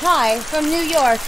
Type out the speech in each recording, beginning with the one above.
Hi, from New York,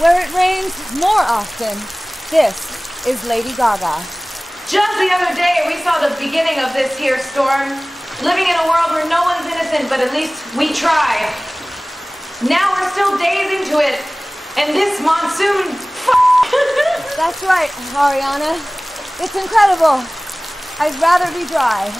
where it rains more often. This is Lady Gaga. Just the other day, we saw the beginning of this here storm. Living in a world where no one's innocent, but at least we try. Now we're still days into it, and this monsoon. That's right, Ariana. It's incredible. I'd rather be dry,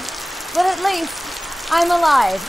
but at least I'm alive.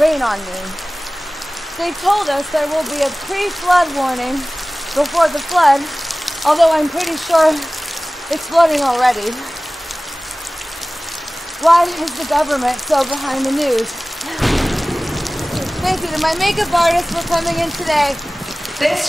Rain on me. They told us there will be a pre-flood warning before the flood, although I'm pretty sure it's flooding already. Why is the government so behind the news? Thank you to my makeup artist for coming in today. This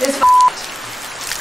is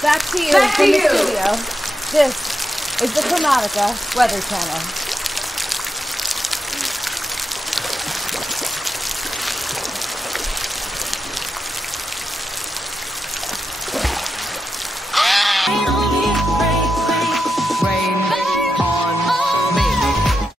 Back to you Back to the you. studio. This is the Chromatica Weather Channel.